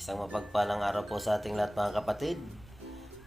Isang mapagpalang araw po sa ating lahat mga kapatid.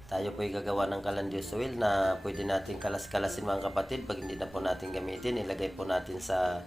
Tayo po ay gagawa ng kalandios oil na pwede natin kalas-kalasin mga kapatid. Pag hindi na po natin gamitin, ilagay po natin sa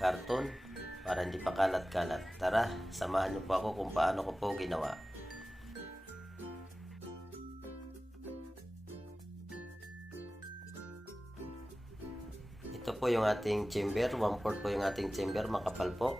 karton para hindi pa kalat-kalat. Tara, samahan niyo po ako kung paano ko po ginawa. Ito po yung ating chamber. 1/4 po yung ating chamber. Makapal po.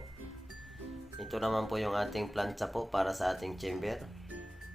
Ito naman po yung ating plancha po para sa ating chamber.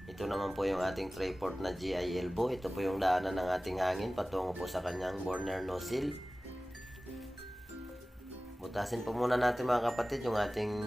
Ito naman po yung ating tray port na GI elbow. Ito po yung daanan ng ating hangin patungo po sa kanyang burner nozzle. Butasin po muna natin mga kapatid yung ating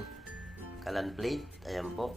kalan plate. Ayan po.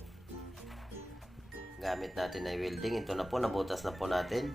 Gamit natin ay welding. Ito na po, nabutas na po natin.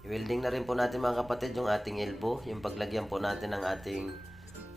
I-welding na rin po natin mga kapatid yung ating elbow. Yung paglagyan po natin ng ating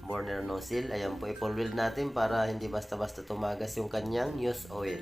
burner nozzle. Ayan po, i-full weld natin para hindi basta-basta tumagas yung kanyang use oil.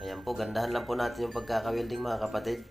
Ayan po, gandahan lang po natin yung pagkaka-welding mga kapatid.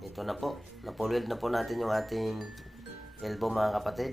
Ito na po, na-full weld na po natin yung ating elbow mga kapatid.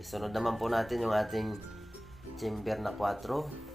Isunod naman po natin yung ating chamber na 4.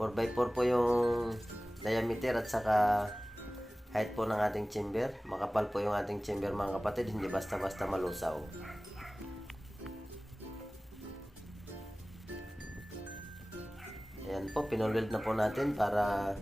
4x4 po yung diameter at saka height po ng ating chamber. Makapal po yung ating chamber mga kapatid, hindi basta-basta malusaw. Ayan po, pinulweld na po natin para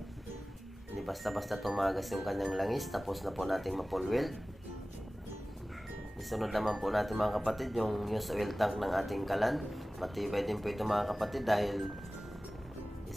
hindi basta-basta tumagas yung kanyang langis. Tapos na po nating mapulweld. Isunod naman po natin mga kapatid yung use oil tank ng ating kalan. Matibay din po ito mga kapatid dahil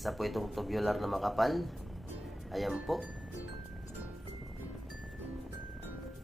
isa po itong tubular na makapal. Ayan po.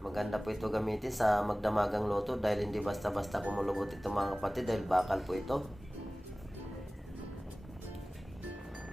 Maganda po ito gamitin sa magdamagang loto dahil hindi basta-basta kumulubot ito mga kapatid dahil bakal po ito.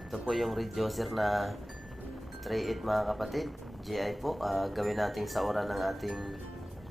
Ito po yung reducer na 3.8 mga kapatid. GI po. Ah, gawin natin sa oras ng ating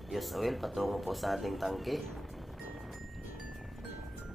use oil patungo po sa ating tangke.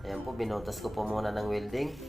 Ayan po, binutas ko po muna ng welding.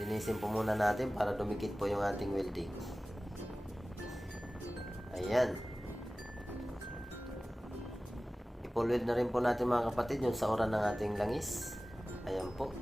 Linisin po muna natin para dumikit po yung ating welding. Ayan. I-full weld na rin po natin mga kapatid yung sa oras ng ating langis. Ayan po.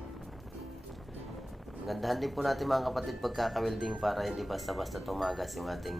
Gandahan din po natin mga kapatid pagkaka-welding para hindi basta-basta tumagas yung ating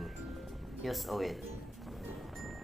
use oil.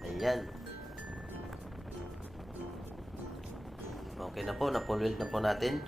Ayan. Okay na po, na-full weld na po natin.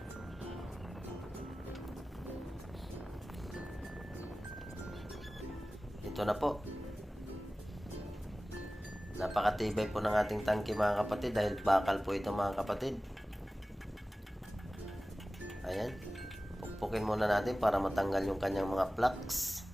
Ito na po. Napakatibay po ng ating tangke mga kapatid dahil bakal po ito mga kapatid. Ayan. Pukpukin muna natin para matanggal yung kanyang mga plugs.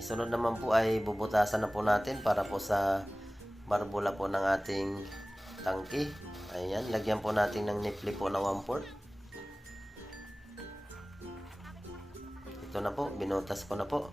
Isunod naman po ay bubutasan na po natin para po sa barbula po ng ating tangke. Ayan, lagyan po natin ng nipli po na 1 4 Ito na po, binutas ko na po.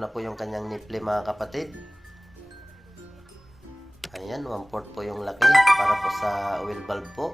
Na po yung kanyang nipple mga kapatid. Ayan, 1 4 po yung laki para po sa oil valve po.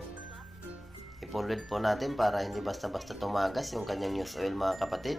Ipulwid po natin para hindi basta-basta tumagas yung kanyang use oil mga kapatid.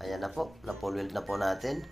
Ayan na po, napulwid na po natin.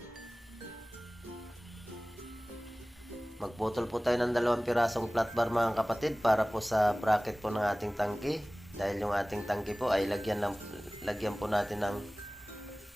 Magputol po tayo ng dalawang pirasong flat bar mga kapatid para po sa bracket po ng ating tangke. Dahil yung ating tangke po ay lagyan, lang, lagyan po natin ng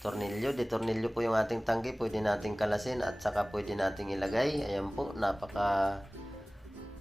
tornilyo. Di tornilyo po yung ating tangke, pwede nating kalasin at saka pwede nating ilagay. Ayan po, napaka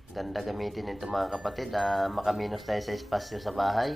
ganda gamitin ito mga kapatid. Ah, makaminos tayo sa espasyo sa bahay.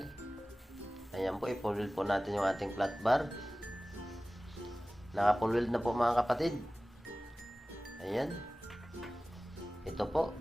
Ayan po, ipulwil po natin yung ating flat bar. Nakapulwil na po mga kapatid. Ayan. Ito po.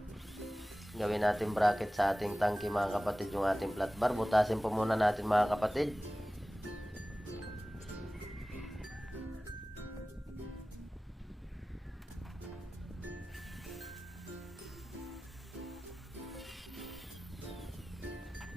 Gawin natin bracket sa ating tangke mga kapatid yung ating flat bar. Butasin po muna natin mga kapatid.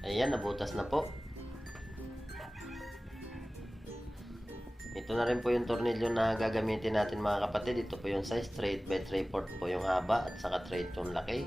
Ayan, nabutas na po. Ito na rin po yung tornilyo na gagamitin natin mga kapatid. Ito po yung size straight by 3 4 po yung haba at saka straight yung laki.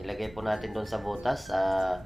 Ilagay po natin doon sa butas ah,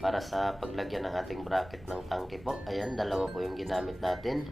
para sa paglagyan ng ating bracket ng tangke po. Ayan, dalawa po yung ginamit natin.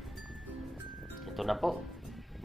Ito na po.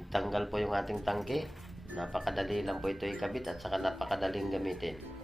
Tanggal po yung ating tangke. Napakadali lang po ito ikabit at saka napakadaling gamitin.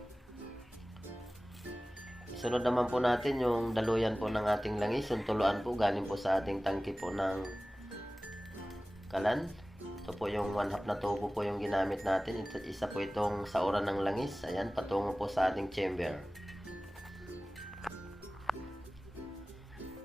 Sunod naman po natin yung daluyan po ng ating langis. Yung tuluan po galing po sa ating tangke po ng kalan. Ito po yung one half na tubo po yung ginamit natin. Ito, isa po itong sauran ng langis. Ayan, patungo po sa ating chamber.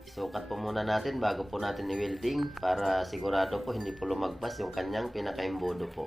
Isukat po muna natin bago po natin i-welding para sigurado po hindi po lumagpas yung kanyang pinaka-imbodo po.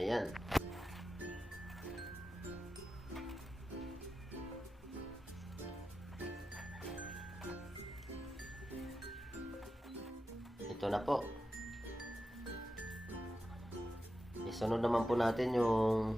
Ayan. Ito na po. Isunod naman po natin yung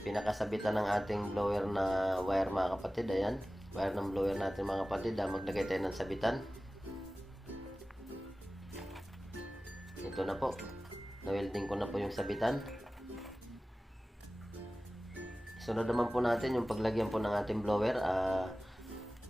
pinakasabitan ng ating blower na wire mga kapatid. Ayan. Wire ng blower natin mga kapatid. Ah, maglagay tayo ng sabitan. Ito na po. Na-welding ko na po yung sabitan. Sunod naman po natin yung paglagyan po ng ating blower. Ah,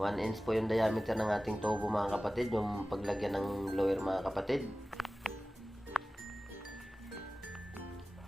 1 inch po yung diameter ng ating tubo mga kapatid. Yung paglagyan ng blower mga kapatid.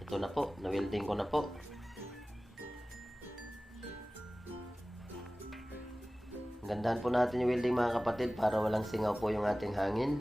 Ito na po. Na-welding ko na po. Gandahan po natin yung welding mga kapatid para walang singaw po yung ating hangin.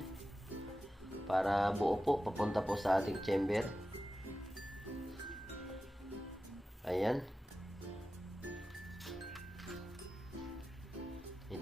Para buo po, papunta po sa ating chamber. Ayan.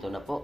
Ito na po.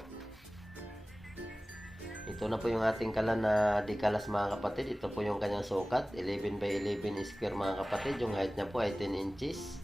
Ito na po yung ating kalan na dikalas mga kapatid. Ito po yung kanyang sukat. 11 by 11 square mga kapatid. Yung height niya po ay 10 inches.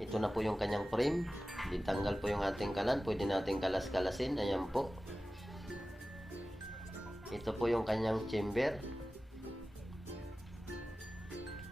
Ito na po yung kanyang frame. Ditanggal po yung ating kalan. Pwede nating kalas-kalasin. Ayan po. Ito po yung kanyang chamber.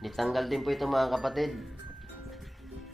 Ditanggal din po ito mga kapatid.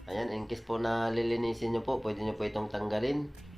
Ayan, in case po na lilinisin nyo po, pwede nyo po itong tanggalin.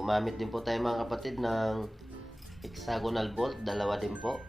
Gumamit din po tayo mga kapatid ng hexagonal bolt. Dalawa din po.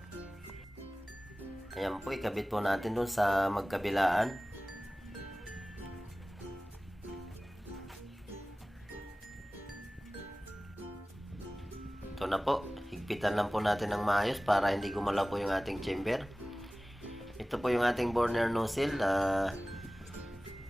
Ayan po, ikabit po natin dun sa magkabilaan. Ito na po. Higpitan lang po natin ng maayos para hindi gumalaw po yung ating chamber. Ito po yung ating burner nozzle. ah,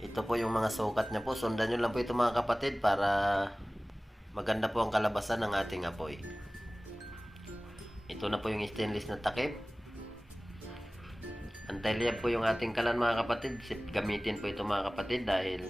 ito po yung mga sukat niya po. Sundan nyo lang po ito mga kapatid para maganda po ang kalabasan ng ating apoy. Ito na po yung stainless na takip. Anti-liyab po yung ating kalan mga kapatid. Gamitin po ito mga kapatid dahil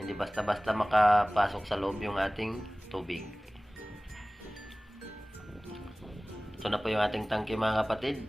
hindi basta-basta makapasok sa loob yung ating tubig. Ito na po yung ating tangke mga kapatid.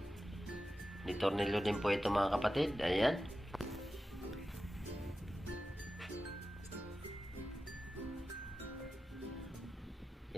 Ditornilyo din po ito mga kapatid. Ayan.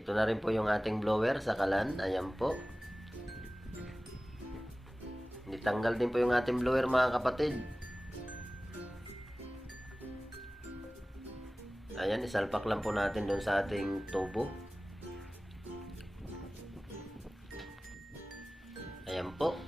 Ito na rin po yung ating blower sa kalan. Ayan po. Ditanggal din po yung ating blower mga kapatid. Ayan, isalpak lang po natin doon sa ating tubo. Ayan po.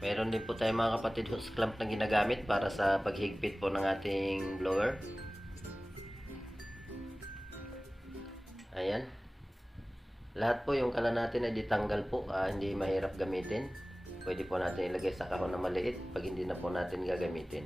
Meron din po tayo mga kapatid hose clamp na ginagamit para sa paghigpit po ng ating blower. Ayan. Lahat po yung kala natin ay ditanggal po, ah, hindi mahirap gamitin. Pwede po natin ilagay sa kahon na maliit pag hindi na po natin gagamitin.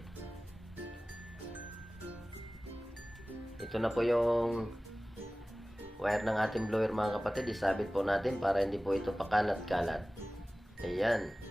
Ito na po yung wire ng ating blower mga kapatid. Isabit po natin para hindi po ito pakalat-kalat. Ayan.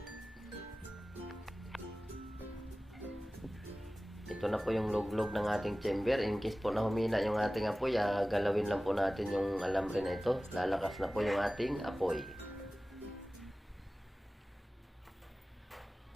Ito na po yung luglog ng ating chamber. In case po na humina yung ating apoy, ah, galawin lang po natin yung alambre na ito. Lalakas na po yung ating apoy.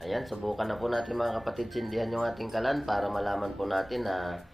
Ayan, subukan na po natin mga kapatid sindihan yung ating kalan para malaman po natin na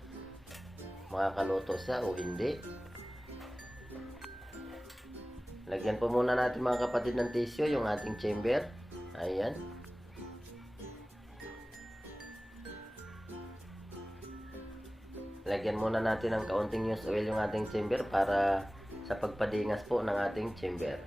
makakaluto siya o hindi. Lagyan po muna natin mga kapatid ng tissue yung ating chamber. Ayan. Lagyan muna natin ng kaunting used oil yung ating chamber para sa pagpadingas po ng ating chamber.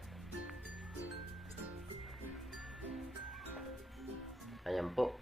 Ayan po.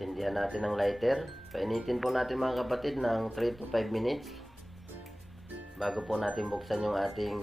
Sindihan natin ng lighter. Painitin po natin mga kapatid ng 3 to 5 minutes. Bago po natin buksan yung ating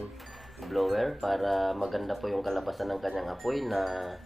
blower para maganda po yung kalabasan ng kanyang apoy na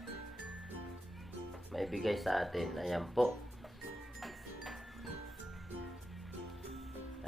maibigay sa atin. Ayan po.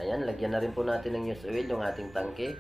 Ayan, lagyan na rin po natin ng used oil yung ating tangke.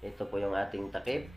Ito po yung ating takip.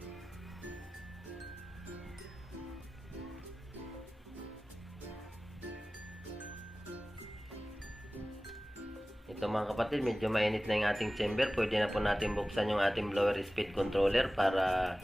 Ito mga kapatid, medyo mainit na yung ating chamber. Pwede na po natin buksan yung ating blower speed controller para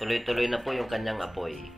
tuloy-tuloy na po yung kanyang apoy.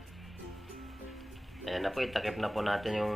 Ayan na po, itakip na po natin yung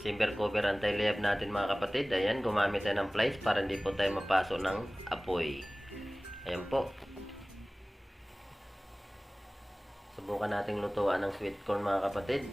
chamber cover anti-layab natin mga kapatid. Ayan, gumamit tayo ng plies para hindi po tayo mapaso ng apoy. Ayan po. Subukan nating lutuan ng sweet corn mga kapatid.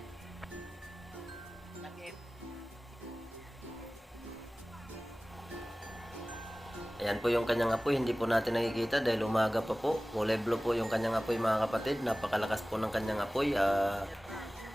Ayan po yung kanyang apoy, hindi po natin nakikita dahil umaga pa po. Kulay po yung kanyang apoy mga kapatid. Napakalakas po ng kanyang apoy. Ah,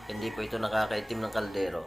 hindi po ito nakakaitim ng kaldero.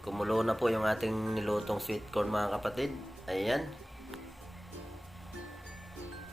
Kumulo na po yung ating nilutong sweet corn mga kapatid. Ayan.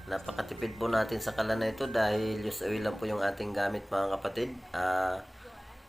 Napakatipid po natin sa kala na ito dahil used oil lang po yung ating gamit mga kapatid. Ah,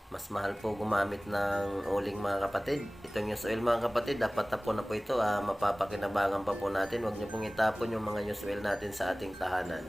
mas mahal po gumamit ng uling mga kapatid. Itong used oil mga kapatid, dapat tapon na po ito. Ah, mapapakinabangan pa po natin. Huwag niyo pong itapon yung mga used oil natin sa ating tahanan.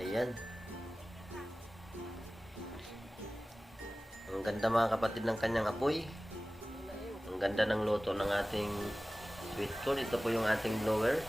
Ayan. Ang ganda mga kapatid ng kanyang apoy. Ang ganda ng luto ng ating sweet corn. Ito po yung ating blower.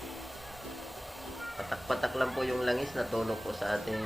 Patak-patak lang po yung langis na tulog po sa ating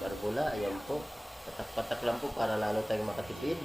barbula. Ayan po. Patak-patak lang po para lalo tayong makatipid.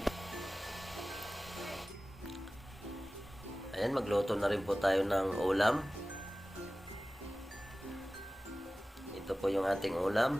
Ayan, magluto na rin po tayo ng ulam. Ito po yung ating ulam.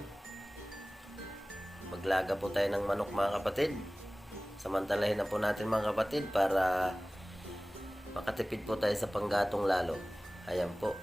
Maglaga po tayo ng manok mga kapatid. Samantalahin na po natin mga kapatid para makatipid po tayo sa panggatong lalo. Ayan po.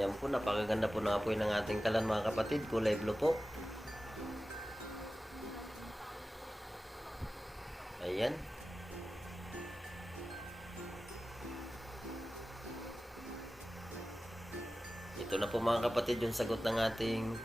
Ayan po, napakaganda po ng apoy ng ating kalan mga kapatid. Kulay blue po. Ayan. Ito na po mga kapatid yung sagot ng ating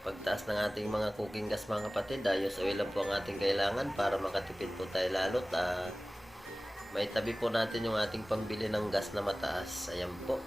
pagtaas ng ating mga cooking gas mga kapatid. Ayos oil lang po ang ating kailangan para makatipid po tayo lalo. Ah, may tabi po natin yung ating pambili ng gas na mataas. Ayan po.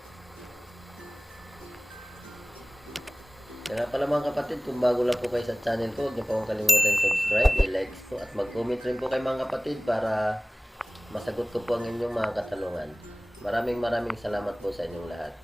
Kaya pala mga kapatid, kung bago lang po kayo sa channel ko, huwag niyo po akong kalimutan subscribe, i-likes po, at mag-comment rin po kayo mga kapatid para masagot ko po ang inyong mga katanungan. Maraming maraming salamat po sa inyong lahat.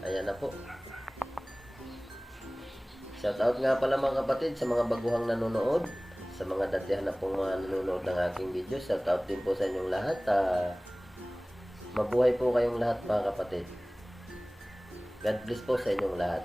Ayan na po. Shout out nga pala mga kapatid sa mga baguhang nanonood, sa mga datihan na pong mga nanonood ng aking video. Shout out din po sa inyong lahat. Ah, mabuhay po kayong lahat mga kapatid. God bless po sa inyong lahat.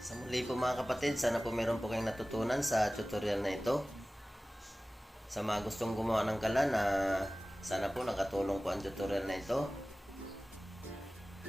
Sa muli po mga kapatid, sana po meron po kayong natutunan sa tutorial na ito. Sa mga gustong gumawa ng kalan, na sana po nakatulong po ang tutorial na ito.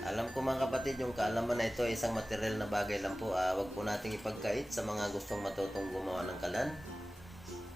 Alam ko mga kapatid, yung kaalaman na ito ay isang material na bagay lang po. Ah, wag po nating ipagkait sa mga gustong matutong gumawa ng kalan.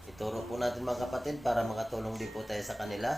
Ituro po natin mga kapatid para makatulong din po tayo sa kanila.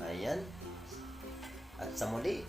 Ayan. At sa muli,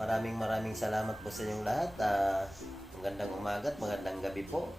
maraming maraming salamat po sa inyong lahat. Ah, magandang umaga at magandang gabi po.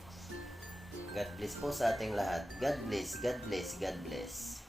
God bless po sa ating lahat. God bless, God bless, God bless.